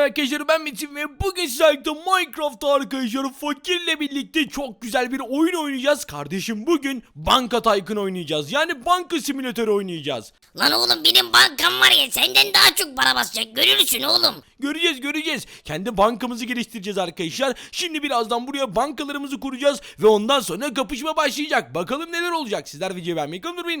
arkadaşlar ben Metin ve bugün sizlerle Minecraft'ta arkadaşlar fakirle birlikte çok güzel bir oyun oynayacağız. Kardeşim bugün banka Tycoon oynayacağız. Yani banka simülatörü oynayacağız. Lan oğlum benim bankam var ya senden daha çok para basacak görürsün oğlum. Göreceğiz göreceğiz. Kendi bankamızı geliştireceğiz arkadaşlar. Şimdi birazdan buraya bankalarımızı kuracağız ve ondan sonra kapışma başlayacak. Bakalım neler olacak. Sizler videoyu beğenmeyi unutmayın.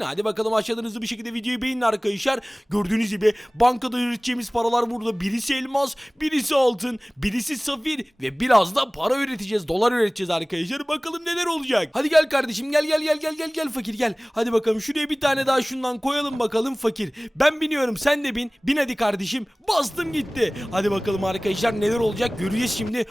Hadi bakalım aşağıdan hızlı bir şekilde videoyu beğenin arkadaşlar. Gördüğünüz gibi bankada üreteceğimiz paralar burada. Birisi elmas, birisi altın, birisi safir ve biraz da para üreteceğiz. Dolar üreteceğiz arkadaşlar. Bakalım neler olacak. Hadi gel kardeşim gel gel gel gel gel gel fakir gel. Hadi bakalım şuraya bir tane daha şundan koyalım bakalım fakir. Ben biniyorum sen de bin. Bin hadi kardeşim. Bastım gitti. Hadi bakalım arkadaşlar neler olacak göreceğiz şimdi.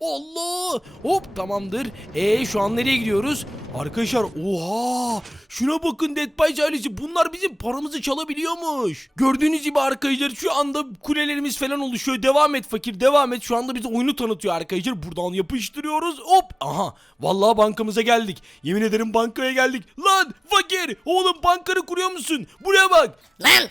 Allah! Hop tamamdır. E şu an nereye gidiyoruz? Arkadaşlar oha! Şuna bakın Dead by ailesi. Bunlar bizim paramızı çalabiliyormuş. Gördüğünüz gibi arkadaşlar şu anda kulelerimiz falan oluşuyor. Devam et fakir devam et. Şu anda bize oyunu tanıtıyor arkadaşlar. Buradan yapıştırıyoruz. Hop! Aha! Vallahi bankamıza geldik. Yemin ederim bankaya geldik. Lan fakir! Oğlum bankanı kuruyor musun? Buraya bak. Lan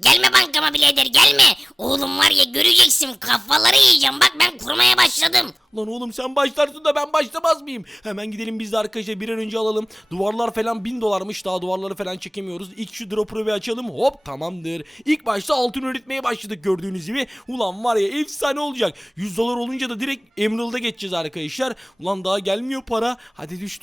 gelme bankama birader gelme. Oğlum var ya göreceksin kafaları yiyeceğim bak ben kurmaya başladım. Lan oğlum sen başlarsın da ben başlamaz mıyım? Hemen gidelim biz de arkadaşlar bir an önce alalım. Duvarlar falan bin dolarmış daha duvarları falan çekemiyoruz. İlk şu dropper'ı bir açalım hop tamamdır. İlk başta altın üretmeye başladık gördüğünüz gibi. Ulan var ya efsane olacak. 100 dolar olunca da direkt Emerald'a geçeceğiz arkadaşlar. Ulan daha gelmiyor para. Hadi düş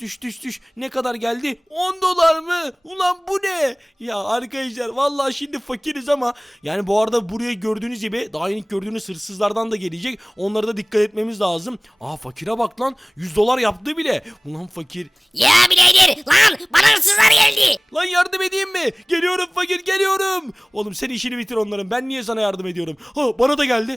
düş düş düş. Ne kadar geldi? 10 dolar mı? Ulan bu ne? Ya arkadaşlar vallahi şimdi fakiriz ama yani bu arada buraya gördüğünüz gibi daha ilk gördüğünüz hırsızlardan da gelecek. Onlara da dikkat etmemiz lazım. Aa fakire bak lan 100 dolar yaptı bile. Ulan fakir. Ya birader lan bana hırsızlar geldi. Lan yardım edeyim mi? Geliyorum fakir geliyorum. Oğlum sen işini bitir onların. Ben niye sana yardım ediyorum? Ha bana da geldi.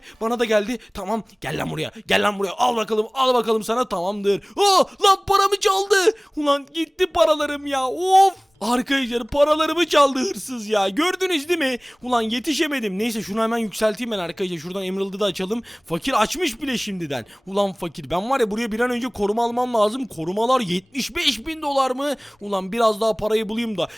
Bana da geldi. Tamam gel lan buraya. Gel lan buraya. Al bakalım. Al bakalım sana tamamdır. Aa lan paramı çaldı. Ulan gitti paralarım ya. Of. Arkadaşlar paralarımı çaldı hırsız ya. Gördünüz değil mi? Ulan yetişemedim. Neyse şunu hemen yükselteyim ben arkadaşlar. Şuradan Emerald'ı da açalım. Fakir açmış bile şimdiden. Ulan fakir ben var ya buraya bir an önce koruma almam lazım. Korumalar 75 bin dolar mı? Ulan biraz daha parayı bulayım da.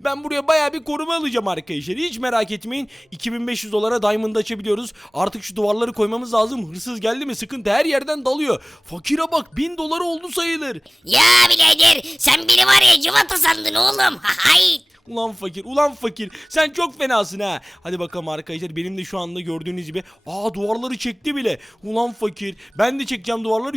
Ben buraya baya bir koruma alacağım arkadaşlar. Hiç merak etmeyin. 2500 dolara diamond açabiliyoruz. Artık şu duvarları koymamız lazım. Hırsız geldi mi sıkıntı her yerden dalıyor. Fakire bak 1000 dolar oldu sayılır. Ya birader sen beni var ya cıvata sandın oğlum. fight. Ulan fakir, ulan fakir. Sen çok fenasın ha. Hadi bakalım arkadaşlar. Benim de şu anda gördüğünüz gibi. Aa duvarları çekti bile. Ulan fakir. Ben de çekeceğim duvarları.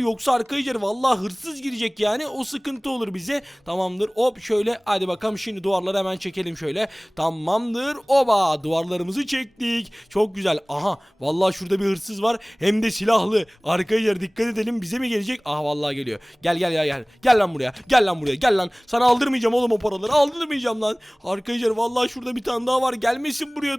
Yoksa arkadaşlar vallahi hırsız girecek yani. O sıkıntı olur bize. Tamamdır. Hop şöyle. Hadi bakalım şimdi duvarları hemen çekelim şöyle. Tamamdır. Oba duvarlarımızı çektik. Çok güzel. Aha. Vallahi şurada bir hırsız var. Hem de silahlı. Arkadaşlar dikkat edelim. Bize mi gelecek? Aha vallahi geliyor. Gel gel gel gel. Gel lan buraya. Gel lan buraya. Gel lan. Sana aldırmayacağım oğlum o paraları. Aldırmayacağım lan. Arkadaşlar vallahi şurada bir tane daha var. Gelmesin buraya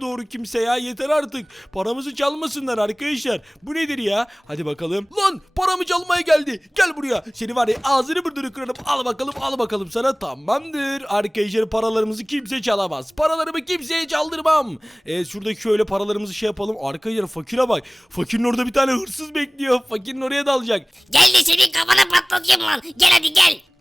doğru kimse ya. Yeter artık. Paramızı çalmasınlar arkadaşlar. Bu nedir ya? Hadi bakalım. Lan paramı çalmaya geldi. Gel buraya. Seni var ya ağzını burnunu kırarım. Al bakalım al bakalım sana. Tamamdır. Arkadaşlar paralarımızı kimse çalamaz. Paralarımı kimseye çaldırmam. Evet şuradaki şöyle paralarımızı şey yapalım. Arkadaşlar fakire bak. Fakirin orada bir tane hırsız bekliyor. Fakirin oraya dalacak. Gel de senin kafana patlatayım lan. Gel hadi gel.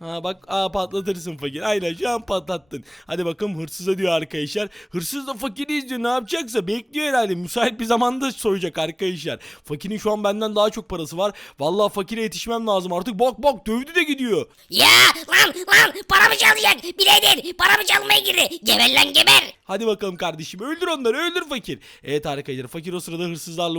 Ha bak aa patlatırsın fakir. Aynen şu an patlattın. Hadi bakalım hırsıza diyor arkadaşlar. Hırsız da fakiri izliyor ne yapacaksa bekliyor herhalde. Müsait bir zamanda soyacak arkadaşlar. Fakirin şu an benden daha çok parası var. Vallahi fakire yetişmem lazım artık. Bak bak dövdü de gidiyor. Ya lan lan paramı çalacak. Birader paramı çalmaya girdi. Geber lan geber. Hadi bakalım kardeşim öldür onları öldür fakir. Evet arkadaşlar fakir o sırada hırsızlarla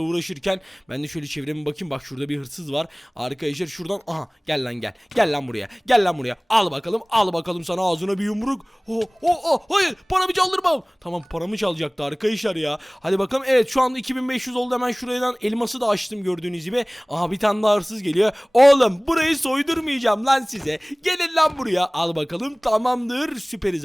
uğraşırken ben de şöyle çevreme bakayım bak şurada bir hırsız var. Arkadaşlar şuradan aha gel lan gel. Gel lan buraya. Gel lan buraya. Al bakalım al bakalım sana ağzına bir yumruk. Oh oh oh hayır paramı çaldırmam. Tamam paramı çalacaktı arkadaşlar ya. Hadi bakalım evet şu anda 2500 oldu hemen şuradan elması da açtım gördüğünüz gibi. Aha bir tane daha hırsız geliyor. Oğlum burayı soydurmayacağım lan size. Gelin lan buraya. Al bakalım tamamdır. Süperiz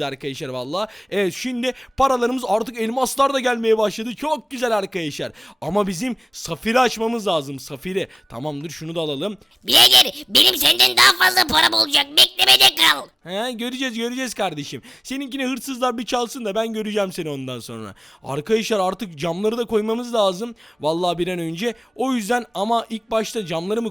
arkadaşlar valla. Evet şimdi paralarımız artık elmaslar da gelmeye başladı. Çok güzel arkadaşlar. Ama bizim safiri açmamız lazım. Safiri. Tamamdır şunu da alalım. Birader benim senden daha fazla param olacak beklemede kal. He göreceğiz göreceğiz kardeşim. Seninkini hırsızlar bir çalsın da ben göreceğim seni ondan sonra. Arkadaşlar artık camları da koymamız lazım. Vallahi bir an önce. O yüzden ama ilk başta camları mı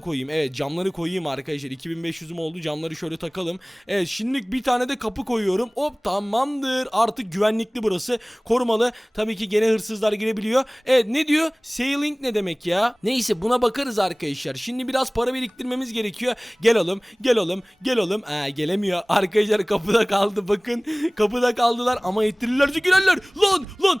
koyayım? Evet camları koyayım arkadaşlar. 2500'üm oldu camları şöyle takalım. Evet şimdilik bir tane de kapı koyuyorum. Hop tamamdır. Artık güvenlikli burası. Korumalı. Tabii ki gene hırsızlar girebiliyor. Evet ne diyor? Sailing ne demek ya? Neyse buna bakarız arkadaşlar. Şimdi biraz para biriktirmemiz gerekiyor. Gel oğlum gel oğlum gel oğlum. Aa, gelemiyor. Arkadaşlar kapıda kaldı bakın. Kapıda kaldılar ama ettirirlerce girerler. Lan lan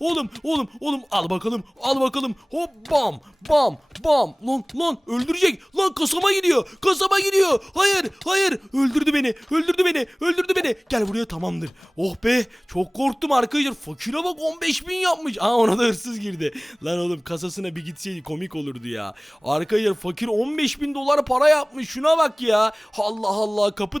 oğlum oğlum oğlum al bakalım al bakalım. Hop bam bam bam. Lan lan öldürecek. Lan kasaba gidiyor. Kasaba gidiyor. Hayır hayır öldürdü beni öldürdü beni öldürdü beni. Gel buraya tamamdır. Oh be çok korktum arkadaşlar. Fakire bak 15 bin yapmış. Aa ona da hırsız girdi. Lan oğlum kasasına bir gitseydi komik olurdu ya. Arkadaşlar fakir 15 bin dolar para yapmış. Şuna bak ya. Allah Allah kapı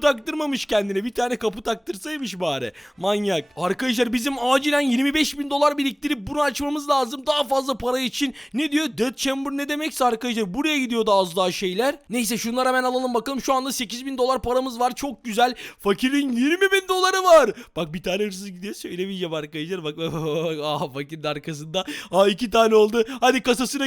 taktırmamış kendine. Bir tane kapı taktırsaymış bari. Manyak. Arkadaşlar bizim acilen 25 bin dolar biriktirip bunu açmamız lazım. Daha fazla para için. Ne diyor? Chamber ne demekse arkadaşlar. Buraya gidiyordu az daha şeyler. Neyse şunları hemen alalım bakalım. Şu anda 8 bin dolar paramız var. Çok güzel. Fakirin 20 bin doları var. Bak bir tane hırsız gidiyor. Söylemeyeceğim arkadaşlar. Bak bak bak. Aa fakirin arkasında. Aa iki tane oldu. Hadi kasasına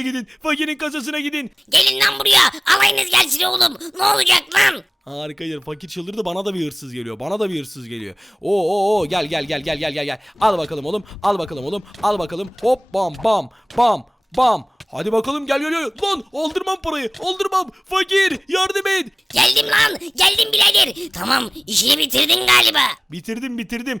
gidin. Fakirin kasasına gidin. Gelin lan buraya. Alayınız gelsin oğlum. Ne olacak lan? Arkadaşlar fakir çıldırdı bana da bir hırsız geliyor. Bana da bir hırsız geliyor. Oo oo oo gel gel gel gel gel gel gel. Al bakalım oğlum. Al bakalım oğlum. Al bakalım. Hop bam bam bam bam. Hadi bakalım gel gel gel. Lan aldırmam parayı. Aldırmam. Fakir yardım et. Geldim lan. Geldim birader. Tamam işini bitirdin galiba. Bitirdim bitirdim.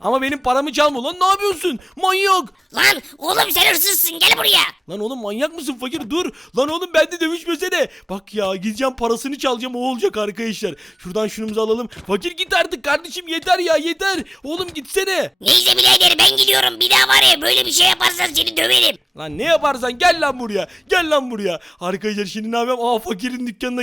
Ama benim paramı çalma lan. Ne yapıyorsun? Manyak. Lan oğlum sen hırsızsın gel buraya. Lan oğlum manyak mısın fakir dur. Lan oğlum ben de dövüşmesene. Bak ya gideceğim parasını çalacağım o olacak arkadaşlar. Şuradan şunumuzu alalım. Fakir git artık kardeşim yeter ya yeter. Oğlum gitsene. Neyse birader ben gidiyorum. Bir daha var ya böyle bir şey yaparsan seni döverim. Lan ne yaparsan gel lan buraya. Gel lan buraya. Arkadaşlar şimdi ne yapayım? Aa fakirin dükkanına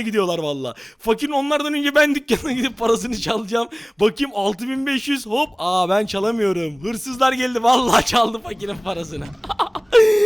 gidiyorlar valla. Fakirin onlardan önce ben dükkanına gidip parasını çalacağım. Bakayım 6500 hop. Aa ben çalamıyorum. Hırsızlar geldi vallahi çaldı fakirin parasını.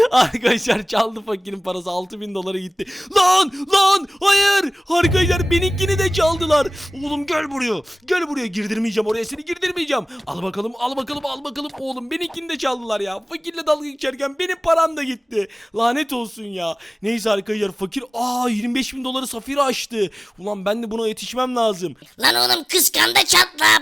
Arkadaşlar çaldı fakirin parası 6000 dolara gitti. Lan lan hayır. Arkadaşlar benimkini de çaldılar. Oğlum gel buraya. Gel buraya girdirmeyeceğim oraya seni girdirmeyeceğim. Al bakalım al bakalım al bakalım. Oğlum benimkini de çaldılar ya. Fakirle dalga geçerken benim param da gitti. Lanet olsun ya. Neyse arkadaşlar fakir aa 25 bin doları safira açtı. Ulan ben de buna yetişmem lazım. Lan oğlum kıskanda çatla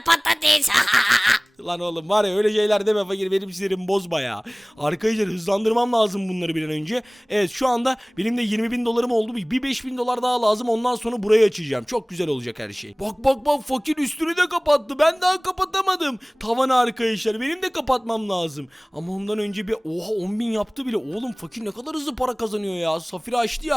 patates. Lan oğlum var ya öyle şeyler deme fakir benim sinirimi bozma ya. Arkadaşlar hızlandırmam lazım bunları bir an önce. Evet şu anda benim de 20 bin dolarım oldu. Bir 5 bin dolar daha lazım ondan sonra burayı açacağım. Çok güzel olacak her şey. Bak bak bak fakir üstünü de kapattı. Ben daha kapatamadım. Tavanı arkadaşlar benim de kapatmam lazım. Ama ondan önce bir oha 10 bin yaptı bile. Oğlum fakir ne kadar hızlı para kazanıyor ya. Safira açtı ya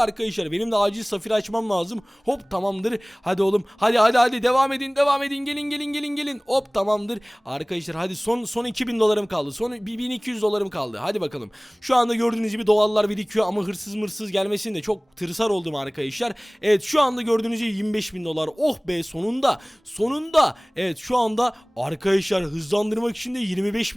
arkadaşlar. Benim de acil safira açmam lazım. Hop tamamdır. Hadi oğlum. Hadi hadi hadi devam edin devam edin. Gelin gelin gelin gelin. Hop tamamdır. Arkadaşlar hadi son son 2000 dolarım kaldı. Son 1200 dolarım kaldı. Hadi bakalım. Şu anda gördüğünüz gibi dolarlar birikiyor ama hırsız mırsız gelmesin de çok tırsar oldum arkadaşlar. Evet şu anda gördüğünüz gibi 25 bin dolar. Oh be sonunda. Sonunda. Evet şu anda arkadaşlar hızlandırmak için de 25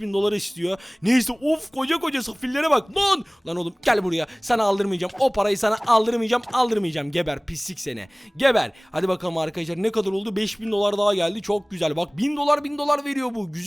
bin dolar istiyor. Neyse of koca koca safillere bak. Lan. Lan oğlum gel buraya. Sana aldırmayacağım. O parayı sana aldırmayacağım. Aldırmayacağım. Geber pislik seni. Geber. Hadi bakalım arkadaşlar ne kadar oldu? 5000 dolar daha geldi. Çok güzel. Bak 1000 dolar 1000 dolar veriyor bu. Güzel.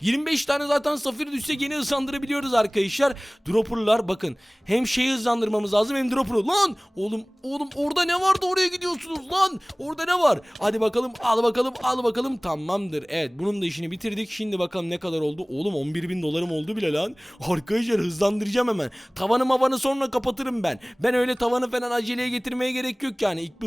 25 tane zaten safir düşse gene hızlandırabiliyoruz arkadaşlar. Dropper'lar bakın. Hem şeyi hızlandırmamız lazım hem dropper'ı. Lan oğlum oğlum orada ne vardı oraya gidiyorsunuz lan. Orada ne var? Hadi bakalım al bakalım al bakalım. Tamamdır. Evet bunun da işini bitirdik. Şimdi bakalım ne kadar oldu. Oğlum 11 bin dolarım oldu bile lan. Arkadaşlar hızlandıracağım hemen. Tavanı mavanı sonra kapatırım ben. Ben öyle tavanı falan aceleye getirmeye gerek yok yani. İlk bir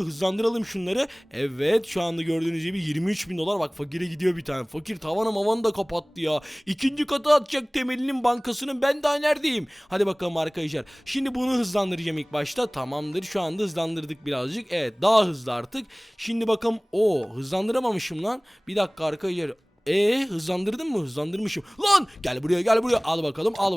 hızlandıralım şunları. Evet şu anda gördüğünüz gibi 23 bin dolar. Bak fakire gidiyor bir tane. Fakir tavanı mavanı da kapattı ya. İkinci kata atacak temelinin bankasının ben daha neredeyim? Hadi bakalım arkadaşlar. Şimdi bunu hızlandıracağım ilk başta. Tamamdır. Şu anda hızlandırdık birazcık. Evet daha hızlı artık. Şimdi bakalım. o hızlandıramamışım lan. Bir dakika arkadaşlar. E hızlandırdın mı? Hızlandırmışım. Lan gel buraya gel buraya. Al bakalım al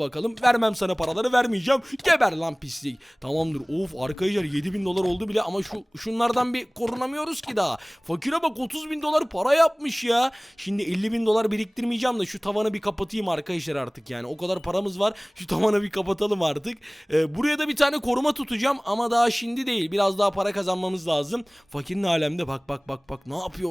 bakalım. Vermem sana paraları vermeyeceğim. Geber lan pislik. Tamamdır. Of arkadaşlar 7000 dolar oldu bile ama şu şunlardan bir korunamıyoruz ki daha. Fakire bak 30 bin dolar para yapmış ya. Şimdi 50 bin dolar biriktirmeyeceğim de şu tavanı bir kapatayım arkadaşlar artık yani. O kadar paramız var. Şu tavanı bir kapatalım artık. Ee, buraya da bir tane koruma tutacağım ama daha şimdi değil. Biraz daha para kazanmamız lazım. Fakirin alemde bak bak bak bak ne yapıyor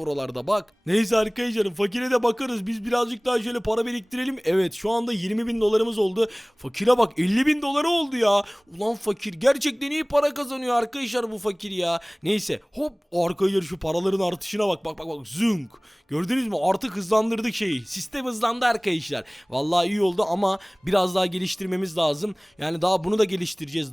oralarda bak. Neyse arkadaşlar fakire de bakarız. Biz birazcık daha şöyle para biriktirelim. Evet şu anda 20 bin dolarımız oldu. Fakire bak 50 bin doları oldu ya. Ulan fakir gerçekten iyi para kazanıyor arkadaşlar bu fakir ya. Neyse hop arkadaşlar şu paraların artışına bak bak bak bak zünk. Gördünüz mü artık hızlandırdık şeyi. Sistem hızlandı arkadaşlar. Vallahi iyi oldu ama biraz daha geliştirmemiz lazım. Yani daha bunu da geliştireceğiz.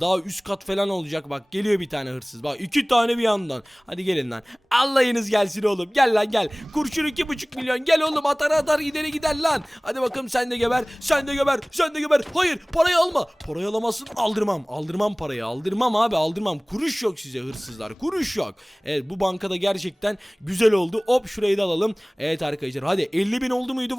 Daha üst kat falan olacak bak. Geliyor bir tane hırsız. Bak iki tane bir yandan. Hadi gelin lan. Allah'ınız gelsin oğlum. Gel lan gel. Kurşun iki buçuk milyon. Gel oğlum atar atar ileri gider lan. Hadi bakalım sen de geber. Sen de geber. Sen de geber. Hayır parayı alma. Parayı alamazsın aldırmam. Aldırmam parayı. Aldırmam abi aldırmam. Kuruş yok size hırsızlar. Kuruş yok. Evet bu bankada gerçekten güzel oldu. Hop şurayı da alalım. Evet arkadaşlar hadi 50 bin oldu muydu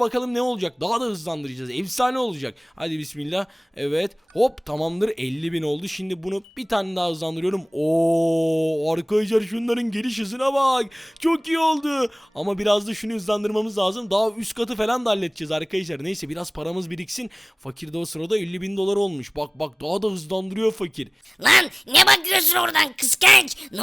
bakalım ne olacak. Daha da hızlandıracağız. Efsane olacak. Hadi bismillah. Evet hop tamamdır 50 bin oldu. Şimdi bunu bir tane daha hızlandırıyorum. Oo arkadaşlar şunların geliş hızına bak. Çok iyi oldu. Ama biraz da şunu hızlandırmamız lazım. Daha üst katı falan da halledeceğiz arkadaşlar. Neyse biraz paramız biriksin. Fakir de o sırada 50 bin dolar olmuş. Bak bak daha da hızlandırıyor fakir. Lan ne bakıyorsun oradan kıskanç? Ne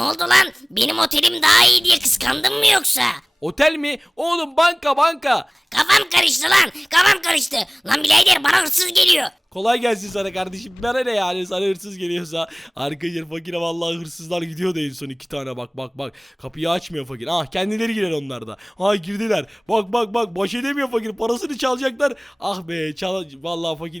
oldu lan? Benim otelim daha iyi diye kıskandın mı yoksa? Otel mi? Oğlum banka banka. Kafam karıştı lan. Kafam karıştı. Lan birader bana hırsız geliyor. Kolay gelsin sana kardeşim. Bana ne yani sana hırsız geliyorsa. Arkadaşlar fakire vallahi hırsızlar gidiyordu en son iki tane bak bak bak. Kapıyı açmıyor fakir. Ah kendileri girer onlar da. Ha girdiler. Bak bak bak baş edemiyor fakir. Parasını çalacaklar. Ah be çal vallahi fakir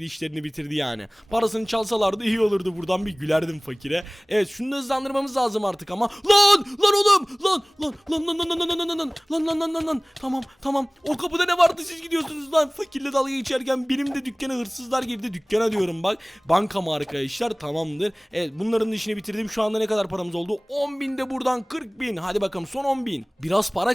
işlerini bitirdi yani. Parasını çalsalardı iyi olurdu. Buradan bir gülerdim fakire. Evet şunu da hızlandırmamız lazım artık ama. Lan lan oğlum lan lan lan lan lan lan lan lan lan lan lan lan lan lan tamam tamam o kapıda ne vardı siz gidiyorsunuz lan fakirle dalga geçerken benim de dükkana hırsızlar girdi dükkana diyorum bak. Banka mı arkadaşlar tamamdır. Evet bunların işini bitirdim. Şu anda ne kadar paramız oldu? 10 bin de buradan 40 bin. Hadi bakalım son 10 bin. Biraz para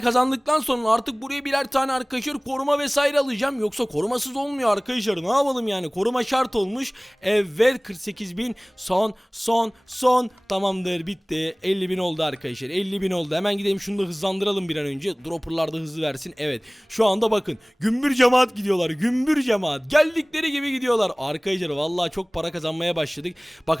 kazandıktan sonra artık buraya birer tane arkadaşlar koruma vesaire alacağım. Yoksa korumasız olmuyor arkadaşlar. Ne yapalım yani? Koruma şart olmuş. Evet 48 bin. Son son son. Tamamdır bitti. 50 bin oldu arkadaşlar. 50 bin oldu. Hemen gidelim şunu da hızlandıralım bir an önce. Dropperlar da hızlı versin. Evet şu anda bakın. Gümbür cemaat gidiyorlar. Gümbür cemaat. Geldikleri gibi gidiyorlar. Arkadaşlar vallahi çok para kazanmaya başladık. Bak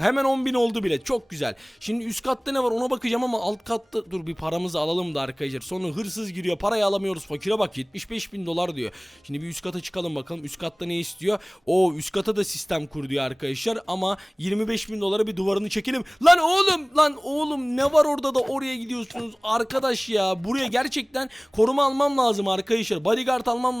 hemen 10 bin oldu bile. Çok güzel. Şimdi üst katta ne var ona bakacağım ama alt katta dur bir paramızı alalım da arkadaşlar sonra hırsız giriyor parayı alamıyoruz. Fakire bak 75 bin dolar diyor. Şimdi bir üst kata çıkalım bakalım. Üst katta ne istiyor? O üst kata da sistem kur diyor arkadaşlar ama 25 bin dolara bir duvarını çekelim. Lan oğlum lan oğlum ne var orada da oraya gidiyorsunuz? Arkadaş ya buraya gerçekten koruma almam lazım arkadaşlar bodyguard almam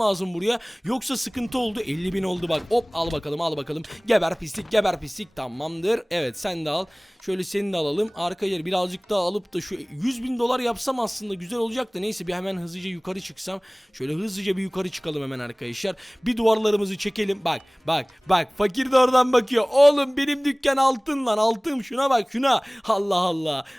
lazım buraya. Yoksa sıkıntı oldu. 50 bin oldu bak. Hop al bakalım al bakalım geber pislik geber pislik. Tamamdır. Evet sen de al. Şöyle seni de alalım. Arkadaşlar birazcık daha alıp da şu 100 bin dolar yapsam aslında güzel olacak da neyse bir hemen hızlıca yukarı çıksam. Şöyle hızlıca bir yukarı çıkalım hemen arkadaşlar bir duvarlarımızı çekelim. Bak bak bak. Fakir de oradan bakıyor. Oğlum benim dükkan altın lan altın. Şuna bak şuna. Allah Allah.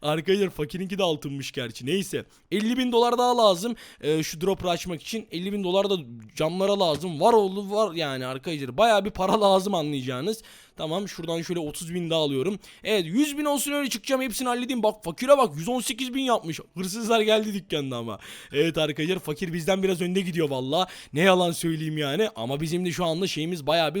Arkadaşlar fakirinki de altınmış gerçi. Neyse. 50 bin dolar daha lazım. Ee, şu dropper açmak için 50 bin dolar da camlara lazım. Var oldu var yani arkadaşlar baya bir para lazım anlayacağınız Tamam şuradan şöyle 30 bin daha alıyorum. Evet 100 bin olsun öyle çıkacağım hepsini halledeyim. Bak fakire bak 118 bin yapmış. Hırsızlar geldi dükkanda ama. Evet arkadaşlar fakir bizden biraz önde gidiyor valla. Ne yalan söyleyeyim yani. Ama bizim de şu anda şeyimiz baya bir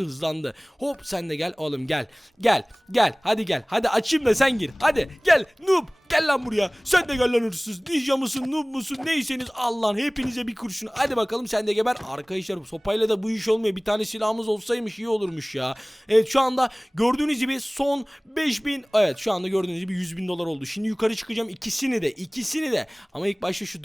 hızlandı. Hop sen de gel oğlum gel. Gel gel hadi gel. Hadi açayım da sen gir. Hadi gel noob. Gel lan buraya. Sen de gel lan hırsız. Ninja mısın, noob musun, neyseniz Allah'ın hepinize bir kurşun. Hadi bakalım sen de geber. Arkadaşlar sopayla da bu iş olmuyor. Bir tane silahımız olsaymış iyi olurmuş ya. Evet şu anda gördüğünüz gibi son 5000 evet şu anda gördüğünüz gibi 100 bin dolar oldu. Şimdi yukarı çıkacağım ikisini de ikisini de. Ama ilk başta şu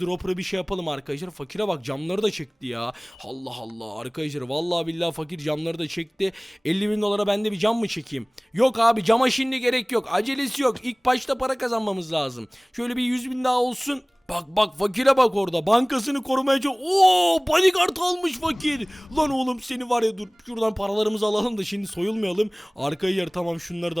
dropper'a bir şey yapalım arkadaşlar. Fakire bak camları da çekti ya. Allah Allah arkadaşlar vallahi billahi fakir camları da çekti. 50 bin dolara ben de bir cam mı çekeyim? Yok abi cama şimdi gerek yok. Acelesi yok. İlk başta para kazanmamız lazım. Şöyle bir 100 bin daha olsun. Bak bak fakire bak orada bankasını korumaya çok Oo bodyguard almış fakir. Lan oğlum seni var ya dur şuradan paralarımızı alalım da şimdi soyulmayalım. Arkaya yer tamam şunları da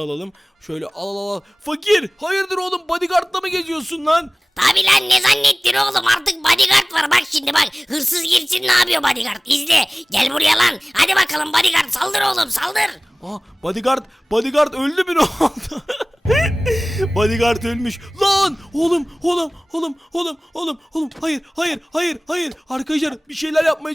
alalım. Şöyle al al al. Fakir hayırdır oğlum bodyguardla mı geziyorsun lan? Tabi lan ne zannettin oğlum artık bodyguard var bak şimdi bak hırsız girsin ne yapıyor bodyguard izle gel buraya lan hadi bakalım bodyguard saldır oğlum saldır. Aa bodyguard bodyguard öldü mü ne oldu? bodyguard ölmüş. Lan oğlum oğlum oğlum oğlum oğlum oğlum hayır hayır hayır hayır arkadaşlar bir şeyler yapmaya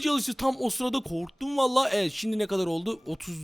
çalışıyoruz. Tam o sırada korktum valla. Evet şimdi ne kadar oldu? 30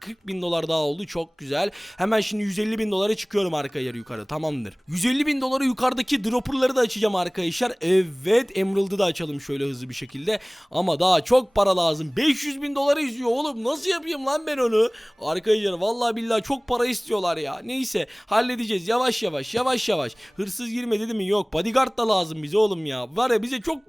40 bin dolar daha oldu çok güzel. Hemen şimdi 150 bin dolara çıkıyorum arkadaşlar yukarı tamamdır. 150 bin dolara yukarıdaki dropperları da açacağım arkadaşlar. Evet Emerald'ı da açalım şöyle hızlı bir şekilde. Ama daha çok para lazım. 500 bin dolara istiyor oğlum. Nasıl yapayım lan ben onu? Arkadaşlar vallahi billahi çok para istiyorlar ya. Neyse halledeceğiz yavaş yavaş yavaş yavaş. Hırsız girmedi değil mi? Yok bodyguard da lazım bize oğlum ya. Var ya bize çok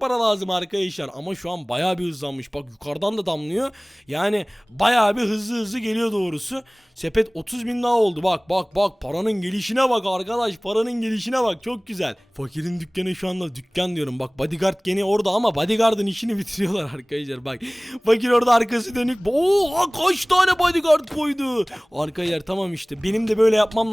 para lazım arkadaşlar. Ama şu an bayağı bir hızlanmış. Bak yukarıdan da damlıyor. Yani bayağı bir hızlı hızlı geliyor doğrusu. Sepet 30 bin daha oldu. Bak bak bak paranın gelişine bak arkadaş. Paranın gelişine bak çok güzel. Fakirin dükkanı şu anda dükkan diyorum. Bak bodyguard gene orada ama bodyguard'ın işini bitiriyorlar arkadaşlar. Bak fakir orada arkası dönük. Oo kaç tane bodyguard koydu. Arkadaşlar tamam işte benim de böyle yapmam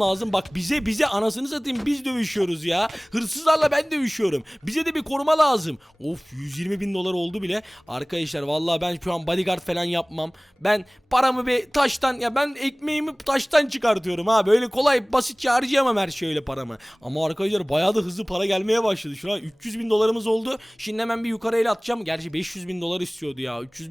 lazım. Bak bize bize anasını satayım biz dövüşüyoruz ya. Hırsızlarla ben dövüşüyorum. Bize de bir koruma lazım. Of 120 bin dolar oldu bile. Arkadaşlar vallahi ben şu an bodyguard falan yapmam. Ben paramı bir taştan ya ben ekmeğimi taştan çıkartıyorum ha. Böyle kolay basitçe harcayamam her şeyle paramı. Ama arkadaşlar bayağı da hızlı para gelmeye başladı. Şu an 300 bin dolarımız oldu. Şimdi hemen bir yukarı el atacağım. Gerçi 500 bin dolar istiyordu ya. 300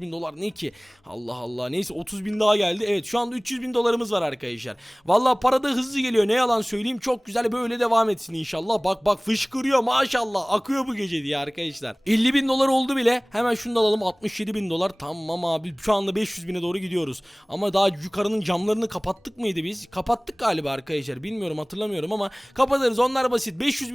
bin dolar ne ki? Allah Allah. Neyse 30 bin daha geldi. Evet şu anda 300 bin dolarımız var arkadaşlar. Vallahi para da hızlı geliyor. Ne yalan söyleyeyim. Çok güzel böyle devam etsin inşallah. Bak bak fışkırıyor maşallah. Akıyor bu gece diye arkadaşlar. 50 bin dolar oldu bile. Hemen şunu da alalım. 67 bin dolar. Tamam abi. Şu anda 500 bine doğru gidiyoruz. Ama daha yukarının camlarını kapattık mıydı biz? Kapattık galiba arkadaşlar. Bilmiyorum hatırlamıyorum ama kapatırız. Onlar basit. 500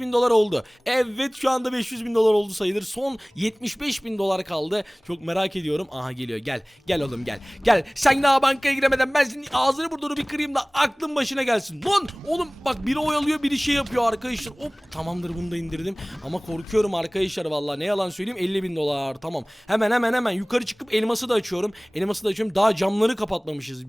bin dolar oldu. Evet şu anda 500 bin dolar oldu sayılır. Son 75 bin dolar kaldı. Çok merak ediyorum. Aha geliyor gel. Gel oğlum gel. Gel. Sen daha bankaya giremeden ben senin ağzını burnunu bir kırayım da aklın başına gelsin. Lan oğlum bak biri oyalıyor biri şey yapıyor arkadaşlar. Hop tamamdır bunu da indirdim. Ama korkuyorum arkadaşlar vallahi ne yalan söyleyeyim 50 bin dolar tamam. Hemen hemen hemen yukarı çıkıp elması da açıyorum. Elması da açıyorum. Daha camları kapatmamışız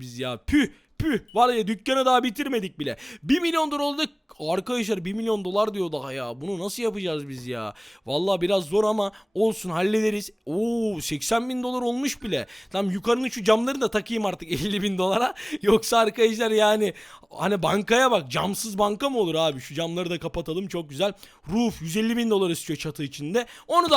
biz ya. Püh Püh var dükkanı daha bitirmedik bile. 1 milyon dolar oldu. Arkadaşlar 1 milyon dolar diyor daha ya. Bunu nasıl yapacağız biz ya? Vallahi biraz zor ama olsun hallederiz. Oo 80 bin dolar olmuş bile. Tamam yukarının şu camlarını da takayım artık 50 bin dolara. Yoksa arkadaşlar yani hani bankaya bak camsız banka mı olur abi? Şu camları da kapatalım çok güzel. Roof 150 bin dolar istiyor çatı içinde. Onu da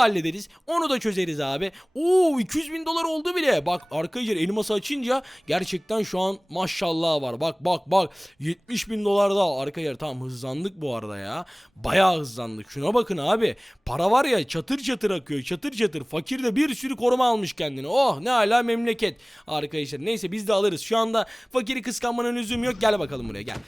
hallederiz. Onu da çözeriz abi. Oo 200 bin dolar oldu bile. Bak arkadaşlar elması açınca gerçekten şu an maşallah var. Bak bak bak 70 bin dolar daha arkadaşlar tamam hızlandık bu arada ya. Bayağı hızlandık. Şuna bakın abi. Para var ya çatır çatır akıyor. Çatır çatır. Fakir de bir sürü koruma almış kendine. Oh ne hala memleket. Arkadaşlar neyse biz de alırız. Şu anda fakiri kıskanmanın lüzum yok. Gel bakalım buraya gel.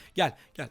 Gel gel.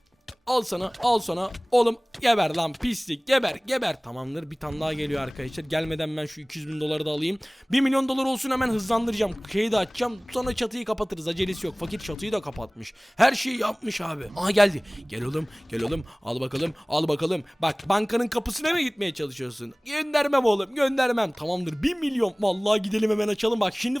Al sana al sana. Oğlum geber lan pislik geber geber. Tamamdır bir tane daha geliyor arkadaşlar. Gelmeden ben şu 200 bin doları da alayım. 1 milyon dolar olsun hemen hızlandıracağım. Şeyi de açacağım. Sonra çatıyı kapatırız acelesi yok. Fakir çatıyı da kapatmış. Her şeyi yapmış abi. Aha geldi. Gel oğlum gel oğlum. Al bakalım al bakalım. Bak bankanın kapısına mı gitmeye çalışıyorsun? Göndermem oğlum göndermem. Tamamdır 1 milyon. Vallahi gidelim hemen açalım. Bak şimdi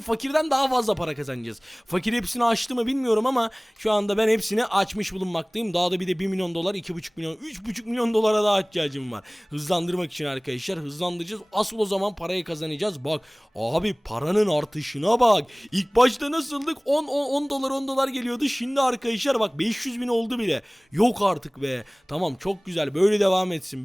fakirden daha fazla para kazanacağız. Fakir hepsini açtı mı bilmiyorum ama şu anda ben hepsini açmış bulunmaktayım. Daha da bir de 1 milyon dolar 2,5 milyon 3,5 milyon dolara daha ihtiyacım var. Hızlandırmak için arkadaşlar hızlandıracağız. Asıl o zaman parayı kazanacağız. Bak abi paranın artışına bak. İlk başta nasıldık 10, 10, 10 dolar 10 dolar geliyordu. Şimdi arkadaşlar bak 500 bin oldu bile. Yok artık be. Tamam çok güzel böyle devam etsin.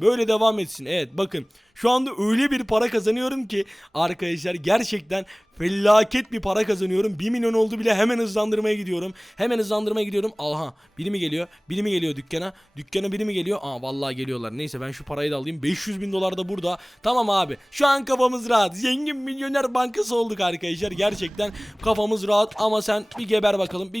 Böyle devam etsin. Evet bakın şu anda öyle bir para kazanıyorum ki arkadaşlar gerçekten felaket bir para kazanıyorum. 1 milyon oldu bile hemen hızlandırmaya gidiyorum. Hemen hızlandırmaya gidiyorum. Aha biri mi geliyor? Biri mi geliyor dükkana? Dükkana biri mi geliyor? Aa vallahi geliyorlar. Neyse ben şu parayı da alayım. 500 bin dolar da burada. Tamam abi. Şu an kafamız rahat. Zengin milyoner bankası olduk arkadaşlar. Gerçekten kafamız rahat ama sen bir geber bakalım. Bir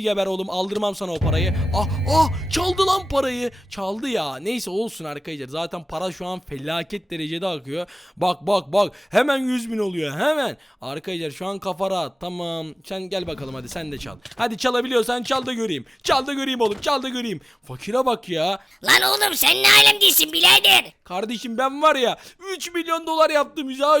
geber oğlum. Aldırmam sana o parayı. Ah ah çaldı lan parayı. Çaldı ya. Neyse olsun arkadaşlar. Zaten para şu an felaket derecede akıyor. Bak bak bak. Hemen 100 bin oluyor. Hemen. Arkadaşlar şu an kafa rahat. Tamam. Sen gel bakalım hadi sen de çal. Hadi çalabiliyorsan çal da göreyim. Çal da göreyim oğlum çal da göreyim. Fakire bak ya. Lan oğlum sen ne alemdesin birader? Kardeşim ben var ya 3 milyon dolar yaptım ya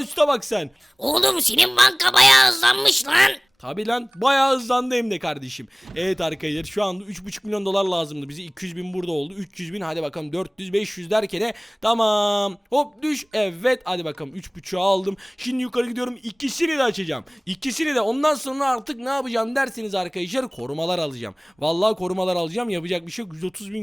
üste bak sen. Oğlum senin banka bayağı hızlanmış lan. Tabi lan bayağı hızlandı hem de kardeşim. Evet arkadaşlar şu anda 3,5 milyon dolar lazımdı. Bize 200 bin burada oldu. 300 bin hadi bakalım 400 500 derken de tamam. Hop düş. Evet hadi bakalım 3,5'u aldım. Şimdi yukarı gidiyorum. İkisini de açacağım. İkisini de ondan sonra artık ne yapacağım derseniz arkadaşlar korumalar alacağım. Vallahi korumalar alacağım. Yapacak bir şey yok. 130 bin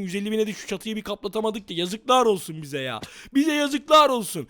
150 bine de şu çatıyı bir kaplatamadık ya. Yazıklar olsun bize ya. Bize yazıklar olsun.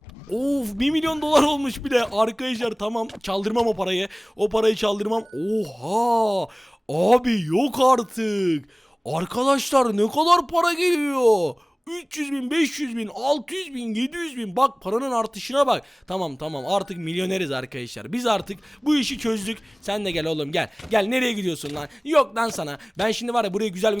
Of 1 milyon dolar olmuş bile arkadaşlar tamam çaldırmam o parayı. O parayı çaldırmam. Oha! Abi yok artık. Arkadaşlar ne kadar para geliyor 300 bin 500 bin 600 bin 700 bin. Bak paranın artışına bak. Tamam tamam. Artık milyoneriz arkadaşlar. Biz artık bu işi çözdük. Sen de gel oğlum gel. Gel nereye gidiyorsun lan? Yok lan sana. Ben şimdi var ya buraya güzel bir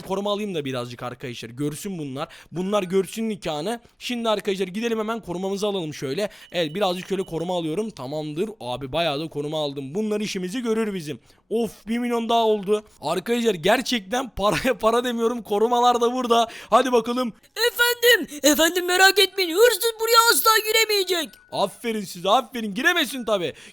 koruma alayım da birazcık arkadaşlar. Görsün bunlar. Bunlar görsün nikahını. Şimdi arkadaşlar gidelim hemen korumamızı alalım şöyle. Evet birazcık şöyle koruma alıyorum. Tamamdır. Abi bayağı da koruma aldım. Bunlar işimizi görür bizim. Of 1 milyon daha oldu. Arkadaşlar gerçekten paraya para demiyorum. Korumalar da burada. Hadi bakalım Efendim, efendim merak etmeyin hırsız buraya asla giremeyecek. Aferin size aferin. Giremesin tabi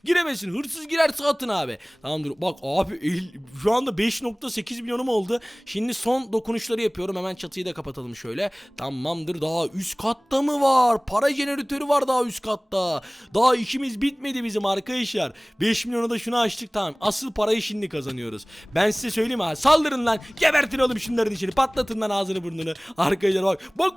giremesin hırsız girerse atın abi. Tamamdır bak abi şu anda 5.8 milyonum oldu. Şimdi son dokunuşları yapıyorum. Hemen çatıyı da kapatalım şöyle. Tamamdır daha üst katta mı var? Para jeneratörü var daha üst katta. Daha işimiz bitmedi bizim arkadaşlar. 5 milyonu da şunu açtık tamam. Asıl parayı şimdi kazanıyoruz. Ben size söyleyeyim ha saldırın lan. Gebertin oğlum şunları dışarı patlatın lan ağzını burnunu. Arkadaşlar bak bak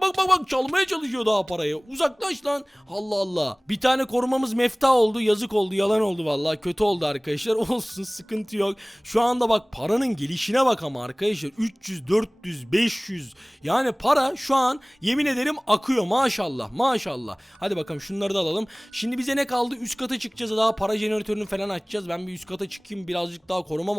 bak bak bak çalmaya çalışıyor daha parayı. Uzaklaş lan. Allah Allah. Bir tane korumamız mefta oldu yazık oldu yalan oldu vallahi. Kötü oldu arkadaşlar olsun sıkıntı yok. Şu anda bak paranın gelişine bak ama arkadaşlar. 300 400 500 yani para şu an yemin ederim akıyor. Maşallah maşallah. Hadi bakalım şunları da alalım. Şimdi bize ne kaldı? Üst kata çıkacağız. Daha para jeneratörünü falan açacağız. Ben bir üst kata çıkayım birazcık daha korumam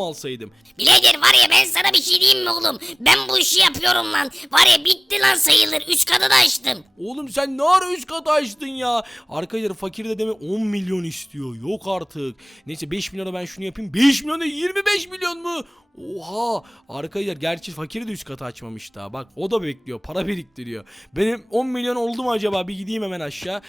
alsaydım? Birader var ya ben sana bir şey diyeyim mi oğlum? Ben bu işi yapıyorum lan. Var ya bitti lan sayılır. Üç katı da açtım. Oğlum sen ne ara üst kata açtın ya? Arkadaşlar fakir dedeme 10 milyon istiyor. Yok artık. Neyse 5 milyona ben şunu yapayım. 5 milyona 25 milyon mu? Oha arkadaşlar gerçi fakiri de üst kata açmamış daha. Bak o da bekliyor para biriktiriyor. Benim 10 milyon oldu mu acaba? Bir gideyim hemen aşağı.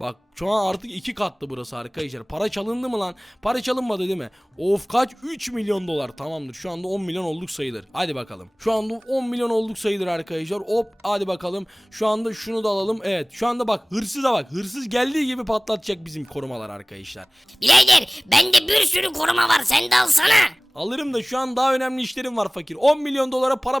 Bak şu an artık iki katlı burası arkadaşlar. Para çalındı mı lan? Para çalınmadı değil mi? Of kaç? 3 milyon dolar. Tamamdır şu anda 10 milyon olduk sayılır. Hadi bakalım. Şu anda 10 milyon olduk sayılır arkadaşlar. Hop hadi bakalım. Şu anda şunu da alalım. Evet şu anda bak hırsıza bak. Hırsız geldiği gibi patlatacak bizim korumalar arkadaşlar. Birader bende bir sürü koruma var. Sen de alsana. Alırım da şu an daha önemli işlerim var fakir. 10 milyon dolara para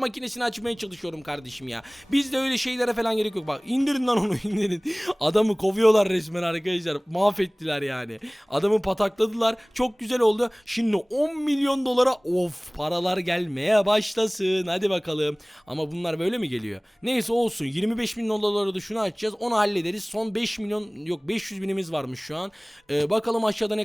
makinesini açmaya çalışıyorum kardeşim ya. Bizde öyle şeylere falan gerek yok. Bak indirin lan onu indirin. Adamı kovuyorlar resmen arkadaşlar. Mahvettiler yani. Adamı patakladılar. Çok güzel oldu. Şimdi 10 milyon dolara of paralar gelmeye başlasın. Hadi bakalım. Ama bunlar böyle mi geliyor? Neyse olsun. 25 milyon dolara da şunu açacağız. Onu hallederiz. Son 5 milyon yok 500 binimiz varmış şu an. Ee, bakalım aşağıda ne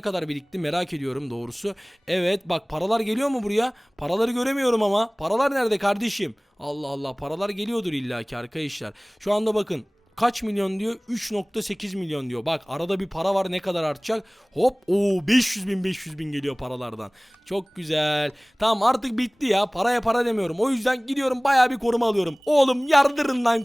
kadar birikti merak ediyorum doğrusu. Evet bak paralar geliyor mu buraya? Paraları göremiyorum ama. Paralar nerede kardeşim? Allah Allah paralar geliyordur illaki arkadaşlar. Şu anda bakın kaç milyon diyor? 3.8 milyon diyor. Bak arada bir para var ne kadar artacak? Hop o 500 bin 500 bin geliyor paralardan. Çok güzel. Tamam artık bitti ya. Paraya para demiyorum. O yüzden gidiyorum bayağı bir koruma alıyorum. Oğlum yardırın lan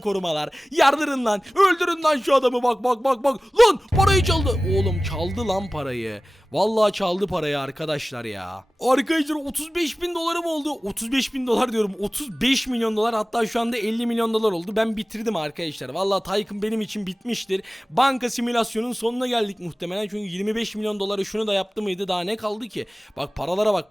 korumalar. Yardırın lan. Öldürün lan şu adamı. Bak bak bak bak. Lan parayı çaldı. Oğlum çaldı lan parayı. Vallahi çaldı parayı arkadaşlar ya. Arkadaşlar 35 bin dolarım oldu. 35 bin dolar diyorum. 35 milyon dolar hatta şu anda 50 milyon dolar oldu. Ben bitirdim arkadaşlar. Vallahi Tycoon benim için bitmiştir. Banka simülasyonun sonuna geldik muhtemelen. Çünkü 25 milyon doları şunu da yaptı mıydı daha ne kaldı ki? Bak paralara bak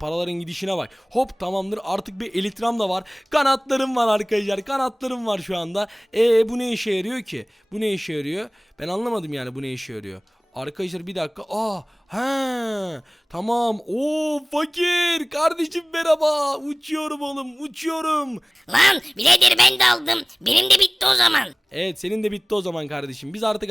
paraların gidişine bak. Hop tamamdır artık bir elitram da var. Kanatlarım var arkadaşlar. Kanatlarım var şu anda. E bu ne işe yarıyor ki? Bu ne işe yarıyor? Ben anlamadım yani bu ne işe yarıyor. Arkadaşlar bir dakika. Aa, he. Tamam. Oo fakir. Kardeşim merhaba. Uçuyorum oğlum. Uçuyorum. Lan birader ben de aldım. Benim de bitti o zaman. Evet senin de bitti o zaman kardeşim. Biz artık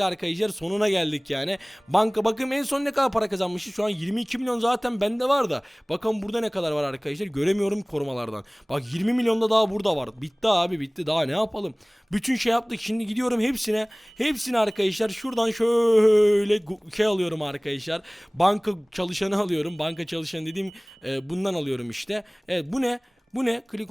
arkadaşlar sonuna geldik yani. Banka bakın en son ne kadar para kazanmışız? Şu an 22 milyon zaten bende var da. Bakın burada ne kadar var arkadaşlar? Göremiyorum korumalardan. Bak 20 milyon da daha burada var. Bitti abi bitti. Daha ne yapalım? Bütün şey yaptık. Şimdi gidiyorum hepsine. Hepsini arkadaşlar şuradan şöyle şey alıyorum arkadaşlar. Banka çalışanı alıyorum. Banka çalışanı dediğim e, bundan alıyorum işte. Evet bu ne? Bu ne? Click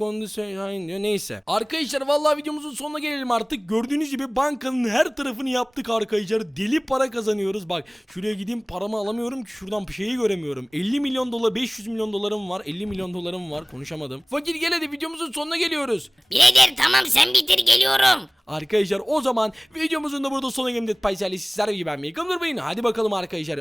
on the sign diyor. Neyse. Arkadaşlar vallahi videomuzun sonuna gelelim artık. Gördüğünüz gibi bankanın her tarafını yaptık arkadaşlar. Deli para kazanıyoruz. Bak şuraya gideyim paramı alamıyorum ki şuradan bir şeyi göremiyorum. 50 milyon dolar 500 milyon dolarım var. 50 milyon dolarım var. Konuşamadım. Fakir gel hadi videomuzun sonuna geliyoruz. Birader tamam sen bitir geliyorum. Arkadaşlar o zaman videomuzun da burada sona geldi. Paysal'i sizler gibi beğenmeyi unutmayın. Hadi bakalım arkadaşlar.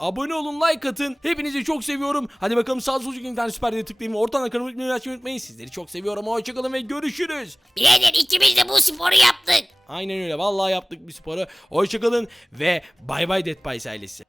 Abone olun, like atın. Hepinizi çok seviyorum. Hadi bakalım sağ sol internet süper tıklayın. ve Ortadan kanalıma unutmayın. unutmayın. Sizleri çok seviyorum. Hoşçakalın ve görüşürüz. Birader ikimiz de bu sporu yaptık. Aynen öyle. Vallahi yaptık bir sporu. Hoşçakalın ve bay bay Dead Pies ailesi.